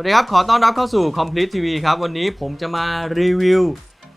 วัสดีครับ ขอต้อนรับเข้าสู่ Complete TV ครับ วันนี้ผมจะมารีวิว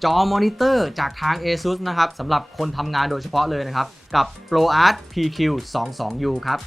จอมอนิเตอร์จากทาง ASUS นะครับสำหรับคนทำงานโดยเฉพาะเลยนะครับ กับ ProArt PQ 2 2 U ครับ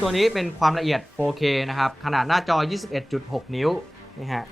ตัวนี้เป็นความละเอียด 4K นะครับ ขนาดหน้าจอ 21.6 นิ้ว นี่ฮะ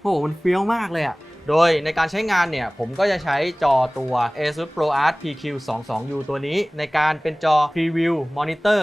โอ้โหมันเฟี้ยวมากเลยอะ่ะ โดยในการใช้งานเนี่ย ผมก็จะใช้จอตัว ASUS ProArt PQ 2 2 U ตัวนี้ ในการเป็นจอ Preview Monitor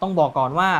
ต้องบอกก่อนว่า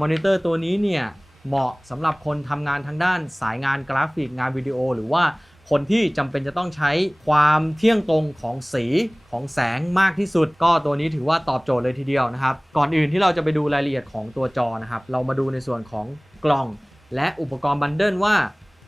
มอนิเตอร์ตัวนี้เนี่ย เหมาะสำหรับคนทำงานทางด้านสายงานกราฟิกงานวิดีโอ หรือว่า คนที่จำเป็นจะต้องใช้ความเที่ยงตรงของสีของแสงมากที่สุด ก็ตัวนี้ถือว่าตอบโจทย์เลยทีเดียวนะครับ ก่อนอื่นที่เราจะไปดูรายละเอียดของตัวจอนะครับ เรามาดูในส่วนของกล่อง และอุปกรณ์บันเดิลว่า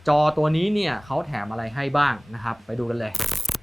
จอตัวนี้เนี่ยเขาแถมอะไรให้บ้างนะครับ ไปดูกันเลย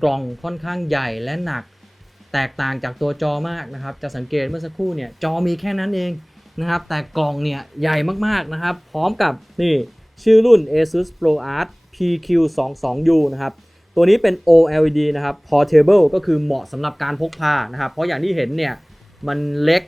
กล่องค่อนข้างใหญ่และหนัก แตกต่างจากตัวจอมากนะครับ จะสังเกตเมื่อสักครู่เนี่ยจอมีแค่นั้นเองนะครับ แต่กล่องเนี่ยใหญ่มากๆนะครับ พร้อมกับนี่ชื่อรุ่น ASUS ProArt PQ22U นะครับ ตัวนี้เป็น OLED นะครับ Portable ก็คือเหมาะสำหรับการพกพานะครับ เพราะอย่างที่เห็นเนี่ย มันเล็ก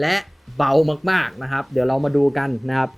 และเบามากๆนะครับ เดี๋ยวเรามาดูกันนะครับ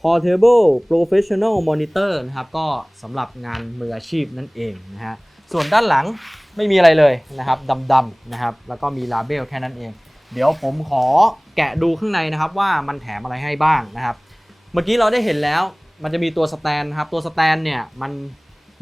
Portable Professional Monitor นะครับ ก็สำหรับงานมืออาชีพนั่นเองนะฮะ ส่วนด้านหลังไม่มีอะไรเลยนะครับดำๆนะครับ แล้วก็มีลาเบลแค่นั้นเอง เดี๋ยวผมขอแกะดูข้างในนะครับว่ามันแถมอะไรให้บ้างนะครับ เมื่อกี้เราได้เห็นแล้ว มันจะมีตัวสแตนครับ ตัวสแตนเนี่ยมัน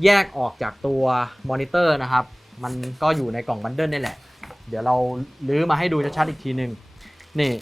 แยกออกจากตัวมอนิเตอร์นะครับ มันก็อยู่ในกล่องบันเดิลนี่แหละ เดี๋ยวเราลื้อมาให้ดูชัดๆอีกทีหนึ่งนี่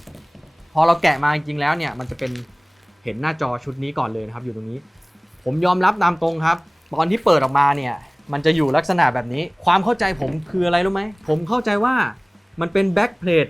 พอเราแกะมาจริงๆแล้วเนี่ย มันจะเป็นเห็นหน้าจอชุดนี้ก่อนเลยนะครับ อยู่ตรงนี้ ผมยอมรับตามตรงครับ ตอนที่เปิดออกมาเนี่ย มันจะอยู่ลักษณะแบบนี้ ความเข้าใจผมคืออะไรรู้ไหม ผมเข้าใจว่ามันเป็นแบ็กเพลท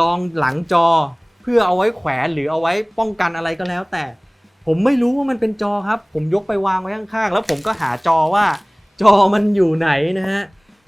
รองหลังจอ เพื่อเอาไว้แขวนหรือเอาไว้ป้องกันอะไรก็แล้วแต่ ผมไม่รู้ว่ามันเป็นจอครับ ผมยกไปวางไว้ข้างๆ แล้วผมก็หาจอว่า จอมันอยู่ไหนนะฮะ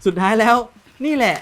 สุดท้ายแล้วนี่แหละ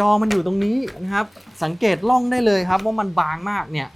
จอมันอยู่ตรงนี้นะครับ สังเกตล่องได้เลยครับว่ามันบางมากเนี่ย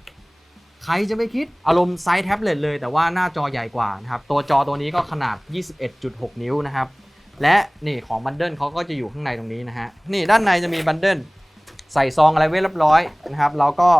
ใครจะไปคิดอารมณ์ไซส์แท็บเล็ตเลย แต่ว่าหน้าจอใหญ่กว่านะครับ ตัวจอตัวนี้ก็ขนาด 21.6 นิ้วนะครับ และนี่ของบันเดิลเขาก็จะอยู่ข้างในตรงนี้นะฮะ นี่ด้านในจะมีบันเดิลใส่ซองอะไรไว้เรียบร้อยนะครับ เราก็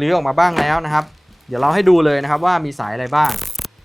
ลื้อออกมาบ้างแล้วนะครับ เดี๋ยวเราให้ดูเลยนะครับว่ามีสายอะไรบ้าง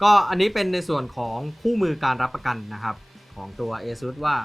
ก็อันนี้เป็นในส่วนของคู่มือการรับประกันนะครับ ของตัว ASUS ว่า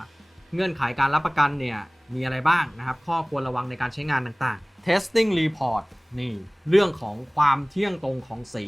เงื่อนไขการรับประกันเนี่ยมีอะไรบ้างนะครับ ข้อควรระวังในการใช้งานต่างๆ testing report นี่เรื่องของความเที่ยงตรงของสี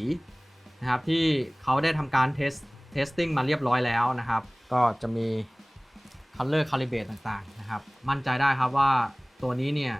นะครับที่เขาได้ทำการ test testing มาเรียบร้อยแล้วนะครับ ก็จะมี color calibrate ต่างๆนะครับ มั่นใจได้ครับว่าตัวนี้เนี่ย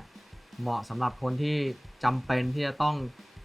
เหมาะสำหรับคนที่จำเป็นที่จะต้อง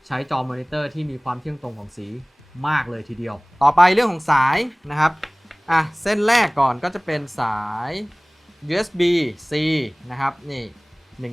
ใช้จอมอนิเตอร์ที่มีความเที่ยงตรงของสีมากเลยทีเดียว ต่อไปเรื่องของสายนะครับอะเส้นแรกก่อนก็จะเป็นสาย USB C นะครับนี่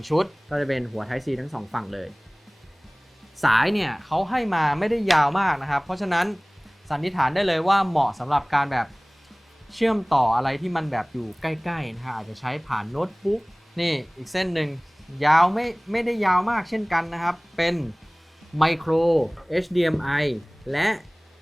1 ชุดก็จะเป็นหัว Type C ทั้งสองฝั่งเลย สายเนี่ยเขาให้มาไม่ได้ยาวมากนะครับ เพราะฉะนั้นสันนิษฐานได้เลยว่าเหมาะสำหรับการแบบเชื่อมต่ออะไรที่มันแบบอยู่ใกล้ๆนะฮะอาจจะใช้ผ่านโน้ตบุ๊กนี่อีกเส้นหนึ่งยาวไม่ไม่ได้ยาวมากเช่นกันนะครับ เป็น Micro HDMI และ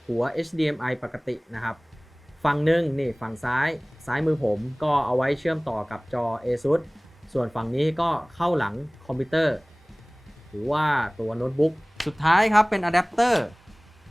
หัว HDMI ปกตินะครับ ฝั่งหนึ่งนี่ฝั่งซ้ายซ้ายมือผมก็เอาไว้เชื่อมต่อกับจอ ASUS ส่วนฝั่งนี้ก็เข้าหลังคอมพิวเตอร์ หรือว่าตัวโน้ตบุ๊กสุดท้ายครับเป็นอะแดปเตอร์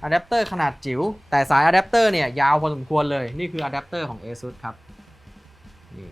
อะแดปเตอร์ขนาดจิ๋วแต่สายอะแดปเตอร์เนี่ยยาวพอสมควรเลย นี่คืออะแดปเตอร์ของ ASUS ครับนี่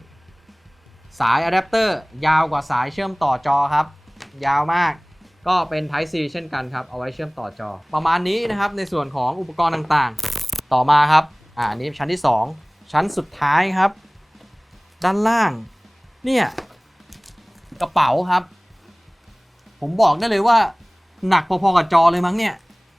สายอะแดปเตอร์ยาวกว่าสายเชื่อมต่อจอครับ ยาวมาก ก็เป็น Type C เช่นกันครับ เอาไว้เชื่อมต่อจอ ประมาณนี้นะครับในส่วนของอุปกรณ์ต่างๆ ต่อมาครับ อ่านนี้ชั้นที่ 2 ชั้นสุดท้ายครับ ด้านล่าง เนี่ย กระเป๋าครับ ผมบอกได้เลยว่า หนักพอๆกับจอเลยมั้งเนี่ย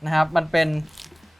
นะครับ มันเป็น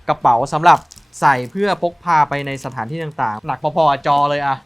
กระเป๋าสำหรับใส่เพื่อพกพาไปในสถานที่ต่างๆ หนักพอๆกับจอเลยอะ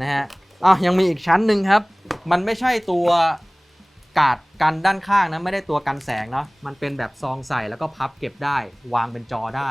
นะฮะอะยังมีอีกชั้นหนึ่งครับ มันไม่ใช่ตัว กาดกันด้านข้างนะไม่ได้ตัวกันแสงเนาะมันเป็นแบบซองใส่แล้วก็พับเก็บได้ วางเป็นจอได้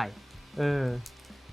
เออ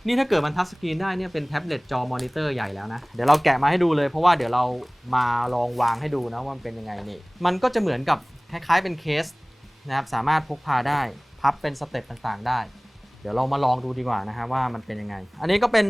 นี่ถ้าเกิดมันทัชสกรีนได้เนี่ยเป็นแท็บเล็ตจอมอนิเตอร์ใหญ่แล้วนะ เดี๋ยวเราแกะมาให้ดูเลยเพราะว่าเดี๋ยวเรามาลองวางให้ดูนะว่ามันเป็นยังไงนี่ มันก็จะเหมือนกับคล้ายๆเป็นเคสนะครับสามารถพกพาได้พับเป็นสเต็ปต่างๆได้ เดี๋ยวเรามาลองดูดีกว่านะฮะว่ามันเป็นยังไง อันนี้ก็เป็น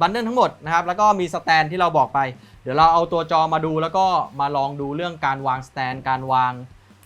บันเดิลทั้งหมดนะครับแล้วก็มีสแตนที่เราบอกไป เดี๋ยวเราเอาตัวจอมาดูแล้วก็มาลองดูเรื่องการวางสแตนการวาง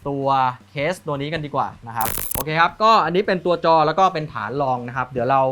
ตัวเคสตัวนี้กันดีกว่านะครับโอเคครับก็อันนี้เป็นตัวจอแล้วก็เป็นฐานรองนะครับ เดี๋ยวเรา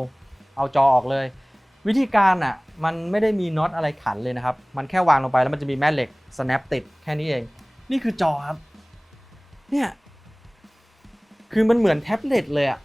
เอาจอออกเลย วิธีการอะมันไม่ได้มีน็อตอะไรขันเลยนะครับ มันแค่วางลงไปแล้วมันจะมีแม่เหล็ก snap ติดแค่นี้เอง นี่คือจอครับเนี่ยคือมันเหมือนแท็บเล็ตเลยอะ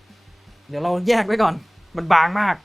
เดี๋ยวเราแยกไว้ก่อน มันบางมาก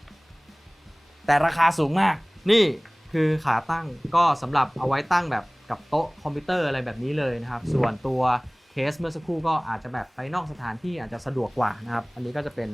แต่ราคาสูงมาก นี่คือขาตั้งก็สำหรับเอาไว้ตั้งแบบกับโต๊ะคอมพิวเตอร์อะไรแบบนี้เลยนะครับ ส่วนตัวเคสเมื่อสักครู่ก็อาจจะแบบไปนอกสถานที่อาจจะสะดวกกว่านะครับ อันนี้ก็จะเป็น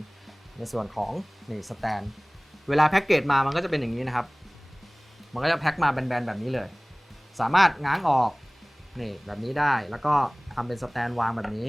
ในส่วนของนี่สแตนเวลาแพ็กเกจมามันก็จะเป็นอย่างนี้นะครับ มันก็จะแพ็คมาแบนๆแบบนี้เลย สามารถง้างออกนี่แบบนี้ได้แล้วก็ทำเป็นสแตนวางแบบนี้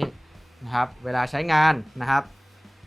นะครับ เวลาใช้งานนะครับ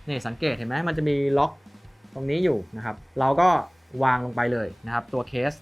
นี่สังเกตเห็นไหมมันจะมีล็อกตรงนี้อยู่นะครับ เราก็ วางลงไปเลยนะครับ ตัวเคส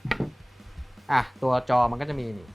อะตัวจอมันก็จะมีนี่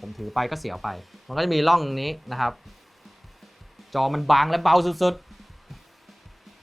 ผมถือไปก็เสียวไป มันก็จะมีร่องนี้นะครับ จอมันบางและเบาสุด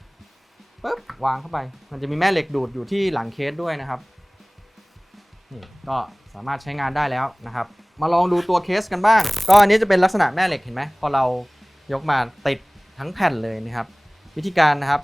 ๆปึ๊บวางเข้าไป มันจะมีแม่เหล็กดูดอยู่ที่หลังเคสด้วยนะครับนี่ก็สามารถใช้งานได้แล้วนะครับ มาลองดูตัวเคสกันบ้าง ก็อันนี้จะเป็นลักษณะแม่เหล็กเห็นไหมพอเรายกมาติดทั้งแผ่นเลยนะครับ วิธีการนะครับ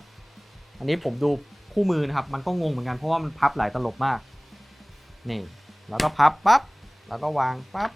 อันนี้ผมดู คู่มือนะครับ มันก็งงเหมือนกันเพราะว่ามันพับหลายตลบมาก นี่ แล้วก็พับปั๊บ แล้วก็วางปั๊บ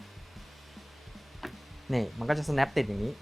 นี่ มันก็จะ snap ติดอย่างนี้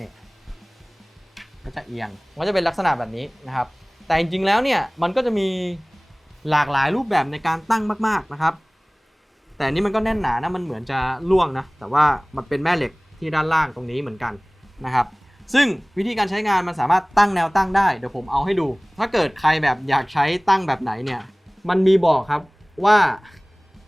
นี่ ก็จะเอียงมันก็จะเป็นลักษณะแบบนี้นะครับ แต่จริงๆแล้วเนี่ย มันก็จะมีหลากหลายรูปแบบในการตั้งมากๆนะครับ แต่นนี้มันก็แน่นหนานะ มันเหมือนจะล่วงนะ แต่ว่ามันเป็นแม่เหล็กที่ด้านล่างตรงนี้เหมือนกันนะครับ ซึ่งวิธีการใช้งานมันสามารถตั้งแนวตั้งได้เดี๋ยวผมเอาให้ดู ถ้าเกิดใครแบบอยากใช้ตั้งแบบไหนเนี่ย มันมีบอกครับว่า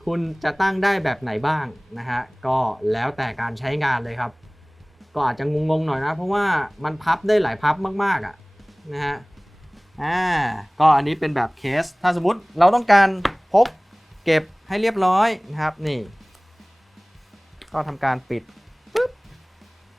คุณจะตั้งได้แบบไหนบ้างนะฮะก็แล้วแต่การใช้งานเลยครับ ก็อาจจะงงๆหน่อยนะ เพราะว่ามันพับได้หลายพับมากๆอะนะฮะอ่าก็อันนี้เป็นแบบเคส ถ้าสมมติเราต้องการพกเก็บให้เรียบร้อยนะครับนี่ ก็ทำการปิดปึ๊บ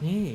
นี่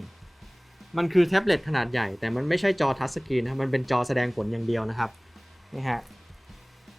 มันคือแท็บเล็ตขนาดใหญ่ แต่มันไม่ใช่จอทัชสกรีนนะมันเป็นจอแสดงผลอย่างเดียวนะครับนี่ฮะ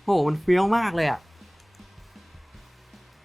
โอ้โหมันเฟี้ยวมากเลยอะ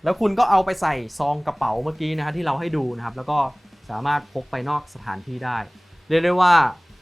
แล้วคุณก็เอาไปใส่ซองกระเป๋าเมื่อกี้นะฮะที่เราให้ดูนะครับ แล้วก็สามารถพกไปนอกสถานที่ได้ เรียกได้ว่า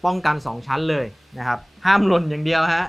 ป้องกัน 2 ชั้นเลยนะครับ ห้ามหล่นอย่างเดียวฮะ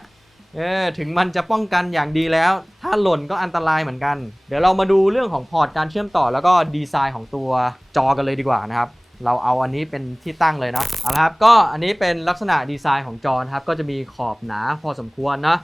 เออถึงมันจะป้องกันอย่างดีแล้ว ถ้าหล่นก็อันตรายเหมือนกัน เดี๋ยวเรามาดูเรื่องของพอร์ตการเชื่อมต่อแล้วก็ดีไซน์ของตัวจอกันเลยดีกว่านะครับ เราเอาอันนี้เป็นที่ตั้งเลยเนาะเอาละครับก็อันนี้เป็นลักษณะดีไซน์ของจอนะครับก็จะมีขอบหนาพอสมควรนะ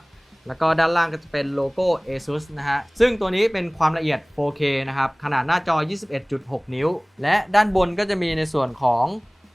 แล้วก็ด้านล่างก็จะเป็นโลโก้ ASUS นะฮะ ซึ่งตัวนี้เป็นความละเอียด 4K นะครับ ขนาดหน้าจอ 21.6 นิ้ว และด้านบนก็จะมีในส่วนของ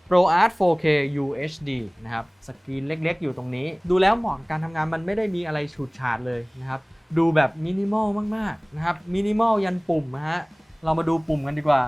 ProArt 4K UHD นะครับ สกรีนเล็กๆ อยู่ตรงนี้ ดูแล้วเหมาะกับการทำงานมันไม่ได้มีอะไรฉูดฉาดเลยนะครับ ดูแบบมินิมอลมากๆ นะครับ มินิมอลยันปุ่มนะฮะ เรามาดูปุ่มกันดีกว่า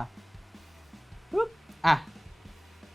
อะ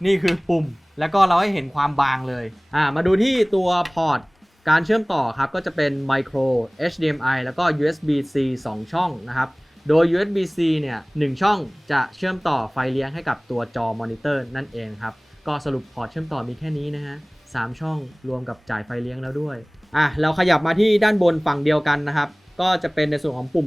นี่คือปุ่มแล้วก็เราให้เห็นความบางเลย อ่า มาดูที่ตัวพอร์ตการเชื่อมต่อครับ ก็จะเป็น Micro HDMI แล้วก็ USB-C 2 ช่องนะครับ โดย USB-C เนี่ย1ช่องจะเชื่อมต่อไฟเลี้ยงให้กับตัวจอมอนิเตอร์นั่นเองครับ ก็สรุปพอร์ตเชื่อมต่อมีแค่นี้นะฮะ3ช่องรวมกับจ่ายไฟเลี้ยงแล้วด้วย อะ เราขยับมาที่ด้านบนฝั่งเดียวกันนะครับ ก็จะเป็นในส่วนของปุ่ม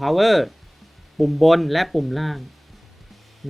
power ปุ่มบนและปุ่มล่าง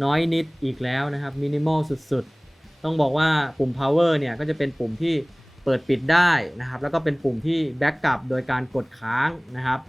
น้อยนิดอีกแล้วนะครับมินิมอลสุดๆ ต้องบอกว่าปุ่ม power เนี่ยก็จะเป็นปุ่มที่เปิดปิดได้นะครับ แล้วก็เป็นปุ่มที่แบ็กกลับโดยการกดค้างนะครับ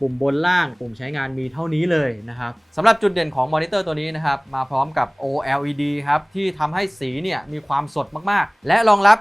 ปุ่มบนล่างปุ่มใช้งานมีเท่านี้เลยนะครับสำหรับจุดเด่นของมอนิเตอร์ตัวนี้นะครับ มาพร้อมกับ OLED ครับ ที่ทำให้สีเนี่ยมีความสดมาก ๆ และรองรับ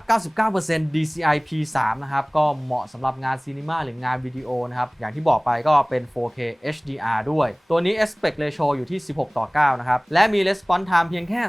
99% DCI P3 นะครับ ก็เหมาะสำหรับงานซีนีมาหรืองานวิดีโอนะครับ อย่างที่บอกไปก็เป็น 4K HDR ด้วย ตัวนี้ aspect ratio อยู่ที่ 16 ต่อ 9 นะครับ และมี response time เพียงแค่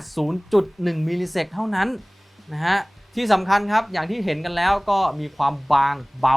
0.1 มิลลิเซกเท่านั้นนะฮะ ที่สำคัญครับอย่างที่เห็นกันแล้วก็มีความบางเบา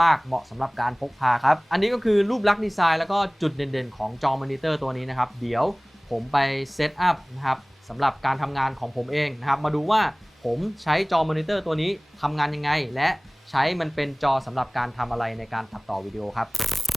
มาก ๆ เหมาะสำหรับการพกพาครับ อันนี้ก็คือรูปลักษณ์ดีไซน์แล้วก็จุดเด่นๆ ของจอมอนิเตอร์ตัวนี้นะครับ เดี๋ยวผมไปเซตอัพนะครับสำหรับการทำงานของผมเองนะครับ มาดูว่าผมใช้จอมอนิเตอร์ตัวนี้ทำงานยังไง และใช้มันเป็นจอสำหรับการทำอะไรในการตัดต่อวิดีโอครับ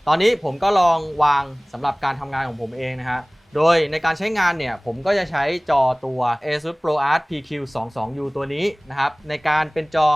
ตอนนี้ผมก็ลองวางสำหรับการทำงานของผมเองนะฮะ โดยในการใช้งานเนี่ย ผมก็จะใช้จอตัว ASUS ProArt PQ22U ตัวนี้นะครับ ในการเป็นจอ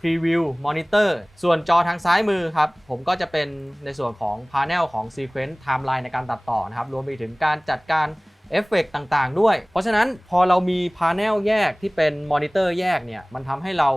Preview Monitor ส่วนจอทางซ้ายมือครับ ผมก็จะเป็นในส่วนของ Panel ของ Sequence Timeline ในการตัดต่อนะครับ รวมไปถึงการจัดการเอฟเฟกต่างๆ ด้วย เพราะฉะนั้นพอเรามี Panel แยกที่เป็นมอนิเตอร์แยกเนี่ย มันทำให้เรา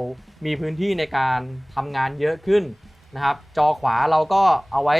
มีพื้นที่ในการทำงานเยอะขึ้นนะครับ จอขวาเราก็เอาไว้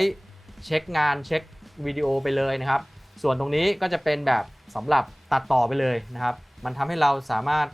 เช็คงานเช็ควิดีโอไปเลยนะครับ ส่วนตรงนี้ก็จะเป็นแบบสำหรับตัดต่อไปเลยนะครับ มันทำให้เราสามารถ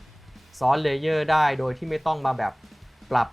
ซ้อนเลเยอร์ได้โดยที่ไม่ต้องมาแบบปรับ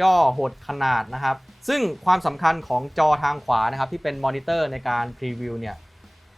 ย่อหดขนาดนะครับ ซึ่งความสำคัญของจอทางขวานะครับที่เป็นมอนิเตอร์ในการพรีวิวเนี่ย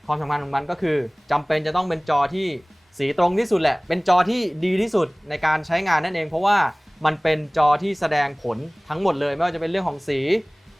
ความสำคัญของมันก็คือจำเป็นจะต้องเป็นจอที่สีตรงที่สุดแหละ เป็นจอที่ดีที่สุดในการใช้งานนั่นเอง เพราะว่ามันเป็นจอที่แสดงผลทั้งหมดเลย ไม่ว่าจะเป็นเรื่องของสี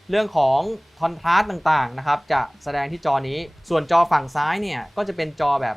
เรื่องของคอนทราสต์ต่างๆนะครับจะแสดงที่จอนี้ ส่วนจอฝั่งซ้ายเนี่ยก็จะเป็นจอแบบ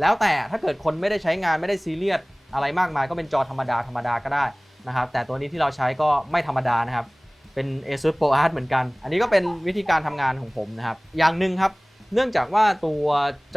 แล้วแต่ถ้าเกิดคนไม่ได้ใช้งานไม่ได้ซีเรียสอะไรมากมาย ก็เป็นจอธรรมดาธรรมดาก็ได้นะครับแต่ตัวนี้ที่เราใช้ก็ไม่ธรรมดานะครับเป็น ASUS ProArt เหมือนกัน อันนี้ก็เป็นวิธีการทำงานของผมนะครับอย่างหนึ่งครับเนื่องจากว่าตัว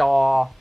จอ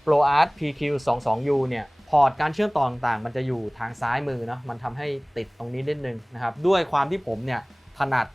ProArt PQ22U เนี่ยพอร์ตการเชื่อมต่อต่างๆ มันจะอยู่ทางซ้ายมือเนาะมันทำให้ติดตรงนี้นิดนึงนะครับด้วยความที่ผมเนี่ยถนัด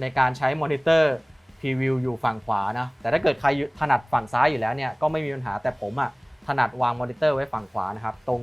ในการใช้มอนิเตอร์พรีวิวอยู่ฝั่งขวานะ แต่ถ้าเกิดใครถนัดฝั่งซ้ายอยู่แล้วเนี่ยก็ไม่มีปัญหาแต่ผมอะถนัดวางมอนิเตอร์ไว้ฝั่งขวานะครับ ตรง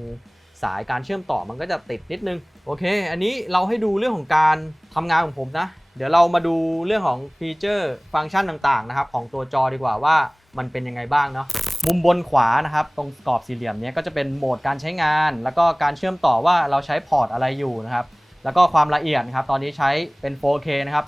สายการเชื่อมต่อมันก็จะติดนิดนึง โอเค อันนี้เราให้ดูเรื่องของการทำงานของผมนะ เดี๋ยวเรามาดูเรื่องของฟีเจอร์ฟังก์ชันต่างๆนะครับของตัวจอดีกว่าว่ามันเป็นยังไงบ้างเนาะมุมบนขวานะครับ ตรงกรอบสี่เหลี่ยมเนี้ยก็จะเป็นโหมดการใช้งาน แล้วก็การเชื่อมต่อว่าเราใช้พอร์ตอะไรอยู่นะครับ แล้วก็ความละเอียดนะครับ ตอนนี้ใช้เป็น 4K นะครับ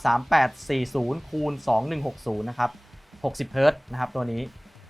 3840คูณ2160 นะครับ 60 Hz นะครับตัวนี้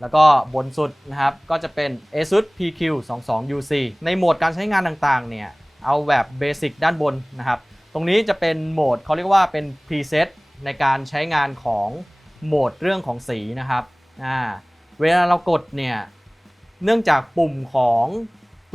แล้วก็บนสุดนะครับ ก็จะเป็น ASUS PQ 22 UC ในโหมดการใช้งานต่างๆ เนี่ย เอาแบบเบสิกด้านบนนะครับ ตรงนี้จะเป็นโหมดเขาเรียกว่าเป็น preset ในการใช้งานของโหมดเรื่องของสีนะครับอ่าเวลาเรากดเนี่ย เนื่องจากปุ่มของ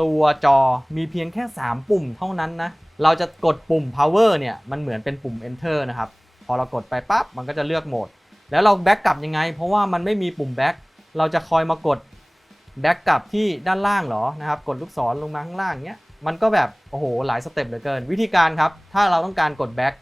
ตัวจอมีเพียงแค่ 3 ปุ่มเท่านั้นนะ เราจะกดปุ่ม power เนี่ยมันเหมือนเป็นปุ่ม enter นะครับ พอเรากดไปปั๊บมันก็จะเลือกโหมด แล้วเราแบ็กกลับยังไง เพราะว่ามันไม่มีปุ่มแบ็กเราจะคอยมากดแบ็กกลับที่ด้านล่างหรอนะครับ กดลูกศรลงมาข้างล่างเงี้ยมันก็แบบโอ้โหหลายสเต็ปเหลือเกิน วิธีการครับ ถ้าเราต้องการกดแบ็ก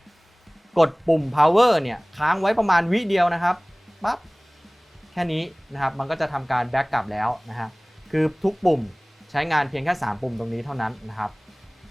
กดปุ่ม power เนี่ยค้างไว้ประมาณวิเดียวนะครับปั๊บแค่นี้นะครับมันก็จะทำการแบ็กกลับแล้วนะฮะคือทุกปุ่มใช้งานเพียงแค่ 3 ปุ่มตรงนี้เท่านั้นนะครับ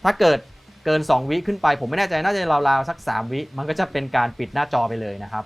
ถ้าเกิด เกิน 2 วิขึ้นไป ผมไม่แน่ใจน่าจะราวๆสัก 3 วิ มันก็จะเป็นการปิดหน้าจอไปเลยนะครับ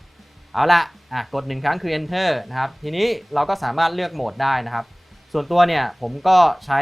เอาละอะกด 1 ครั้งคือ enter นะครับ ทีนี้เราก็สามารถเลือกโหมดได้นะครับ ส่วนตัวเนี่ยผมก็ใช้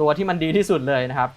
ตัวที่มันดีที่สุดเลยนะครับ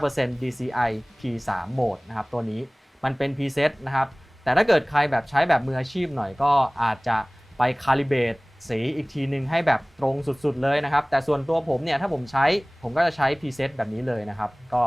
99% DCI P3 โหมดนะครับ ตัวนี้มันเป็น preset นะครับ แต่ถ้าเกิดใครแบบใช้แบบมืออาชีพหน่อยก็อาจจะไปคาลิเบตสีอีกทีนึงให้แบบตรงสุดๆเลยนะครับ แต่ส่วนตัวผมเนี่ยถ้าผมใช้ผมก็จะใช้ preset แบบนี้เลยนะครับ ก็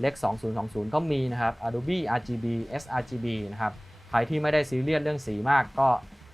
เลข2020 ก็มีนะครับ Adobe RGB sRGB นะครับ ใครที่ไม่ได้ซีเรียสเรื่องสีมากก็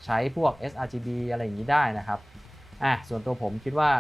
ใช้พวก sRGB อะไรอย่างนี้ได้นะครับ อะ ส่วนตัวผมคิดว่า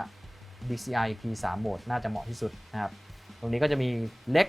DCI P3 โหมดน่าจะเหมาะที่สุดนะครับ ตรงนี้ก็จะมีเล็ก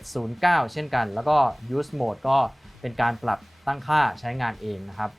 709 เช่นกัน แล้วก็ Use Mode ก็เป็นการปรับตั้งค่าใช้งานเองนะครับ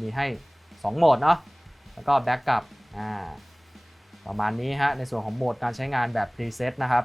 มีให้ 2 โหมดเนาะ แล้วก็ Backup อ่า ประมาณนี้ฮะ ในส่วนของโหมดการใช้งานแบบ Preset นะครับ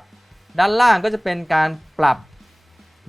ด้านล่างก็จะเป็นการปรับ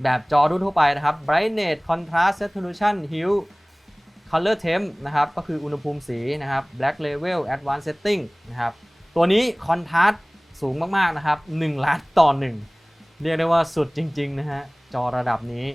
แบบจอทั่วไปนะครับ brightness contrast saturation hue color temp นะครับ ก็คืออุณหภูมิสีนะครับ black level advanced setting นะครับ ตัวนี้ contrast สูงมากๆนะครับ 1 ล้านต่อ 1 เรียกได้ว่าสุดจริง ๆ นะฮะ จอระดับนี้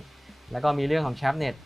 แล้วก็มีเรื่องของ sharpness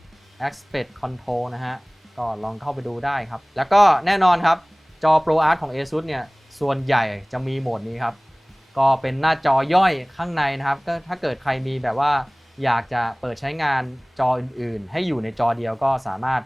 aspect control นะฮะ ก็ลองเข้าไปดูได้ครับ แล้วก็แน่นอนครับ จอ Pro Art ของ ASUS เนี่ย ส่วนใหญ่จะมีโหมดนี้ครับ ก็เป็นหน้าจอย่อยข้างในนะครับก็ถ้าเกิดใครมีแบบว่าอยากจะเปิดใช้งานจออื่นๆ ให้อยู่ในจอเดียวก็สามารถ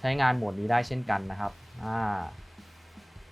ใช้งานโหมดนี้ได้เช่นกันนะครับอ่า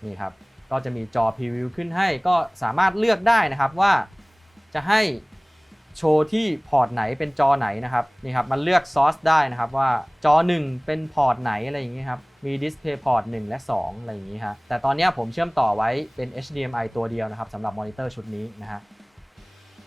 นี่ครับก็จะมีจอพรีวิวขึ้นให้ก็สามารถเลือกได้นะครับว่าจะให้โชว์ที่พอร์ตไหนเป็นจอไหนนะครับนี่ครับมันเลือกซอสได้นะครับว่าจอ 1 เป็นพอร์ตไหนอะไรอย่างนี้ครับ มี Display Port 1 และ 2 อะไรอย่างนี้ครับแต่ตอนนี้ผมเชื่อมต่อไว้เป็น HDMI ตัวเดียวนะครับสำหรับมอนิเตอร์ชุดนี้นะฮะ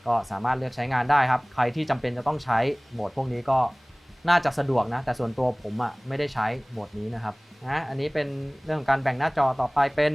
ก็สามารถเลือกใช้งานได้ครับ ใครที่จำเป็นจะต้องใช้โหมดพวกนี้ก็น่าจะสะดวกนะ แต่ส่วนตัวผมอะ่ะไม่ได้ใช้โหมดนี้นะครับนะอันนี้เป็นเรื่องของการแบ่งหน้าจอต่อไปเป็น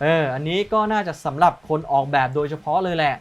เออ อันนี้ก็น่าจะสำหรับคนออกแบบโดยเฉพาะเลยแหละ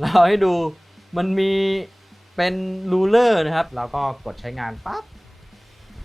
เราให้ดูมันมีเป็นรูเลอร์นะครับ แล้วก็กดใช้งานปั๊บ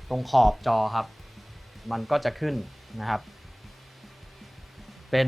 ตรงขอบจอครับ มันก็จะขึ้นนะครับ เป็น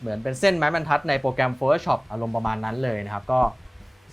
เหมือนเป็นเส้นไม้บรรทัดในโปรแกรม Photoshop อารมณ์ประมาณนั้นเลยนะครับ ก็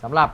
สำหรับ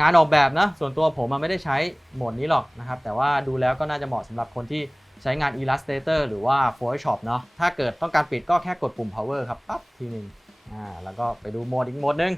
งานออกแบบนะส่วนตัวผมอะไม่ได้ใช้โหมดนี้หรอกนะครับ แต่ว่าดูแล้วก็น่าจะเหมาะสำหรับคนที่ใช้งาน Illustrator หรือว่า Photoshop เนาะถ้าเกิดต้องการปิดก็แค่กดปุ่ม power ครับปั๊บทีหนึ่งอ่าแล้วก็ไปดูโหมดอีกโหมดหนึง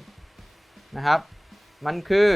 นะครับ มันคือ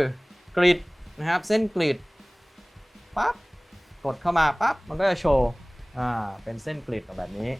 กริดนะครับ เส้นกริดปั๊บ กดเข้ามาปั๊บมันก็จะโชว์อ่าเป็นเส้นกริดแบบนี้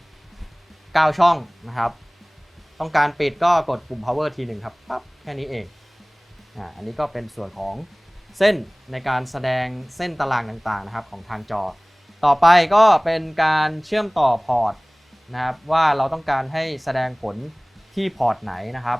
9 ช่องนะครับ ต้องการปิดก็กดปุ่ม power ทีหนึ่งครับปั๊บแค่นี้เองอ่าอันนี้ก็เป็นส่วนของเส้นในการแสดงเส้นตารางต่างๆนะครับของทางจอ ต่อไปก็เป็นการเชื่อมต่อพอร์ตนะครับว่าเราต้องการให้แสดงผลที่พอร์ตไหนนะครับ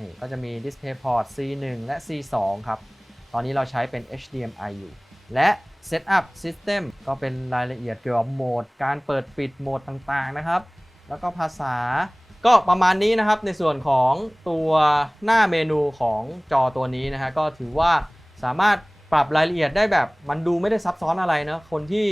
นี่ก็จะมี Display Port C1 และ C2 ครับ ตอนนี้เราใช้เป็น HDMI อยู่ และ Setup System ก็เป็นรายละเอียดเกี่ยวกับโหมด การเปิดปิดโหมดต่างๆนะครับ แล้วก็ภาษาก็ประมาณนี้นะครับในส่วนของตัวหน้าเมนูของจอตัวนี้นะฮะก็ถือว่าสามารถปรับรายละเอียดได้แบบมันดูไม่ได้ซับซ้อนอะไรนะคนที่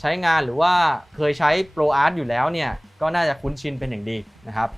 ใช้งานหรือว่าเคยใช้ Pro Art อยู่แล้วเนี่ยก็น่าจะคุ้นชินเป็นอย่างดีนะครับ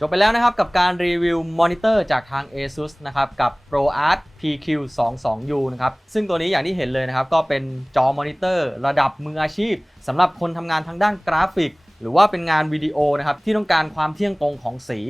จบไปแล้วนะครับกับการรีวิวมอนิเตอร์จากทาง ASUS นะครับกับ ProArt PQ22U นะครับซึ่งตัวนี้อย่างที่เห็นเลยนะครับก็เป็นจอมอนิเตอร์ระดับมืออาชีพสำหรับคนทำงานทางด้านกราฟิก หรือว่าเป็นงานวิดีโอนะครับที่ต้องการความเที่ยงตรงของสี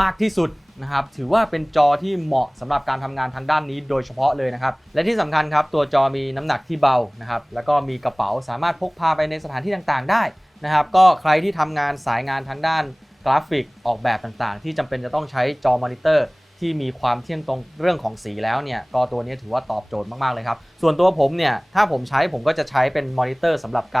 มากที่สุดนะครับถือว่าเป็นจอที่เหมาะสำหรับการทำงานทางด้านนี้โดยเฉพาะเลยนะครับ และที่สำคัญครับ ตัวจอมีน้ำหนักที่เบานะครับแล้วก็มีกระเป๋าสามารถพกพาไปในสถานที่ต่างๆ ได้นะครับ ก็ใครที่ทำงานสายงานทางด้าน กราฟิกออกแบบต่างๆ ที่จำเป็นจะต้องใช้จอมอนิเตอร์ที่มีความเที่ยงตรงเรื่องของสีแล้วเนี่ยก็ตัวนี้ถือว่าตอบโจทย์มากๆเลยครับ ส่วนตัวผมเนี่ยถ้าผมใช้ผมก็จะใช้เป็นมอนิเตอร์สำหรับก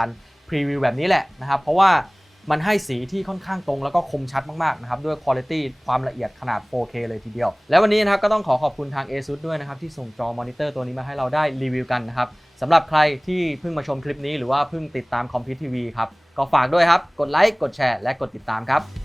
ารพรีวิวแบบนี้แหละนะครับ เพราะว่ามันให้สีที่ค่อนข้างตรงแล้วก็คมชัดมากๆนะครับ ด้วยคุณภาพความละเอียดขนาด 4K เลยทีเดียว แล้ววันนี้นะครับก็ต้องขอขอบคุณทาง ASUS ด้วยนะครับ ที่ส่งจอมอนิเตอร์ตัวนี้มาให้เราได้รีวิวกันนะครับสำหรับใครที่เพิ่งมาชมคลิปนี้หรือว่าเพิ่งติดตามคอมพิวทีวีครับก็ฝากด้วยครับ กดไลค์กดแชร์และกดติดตามครับ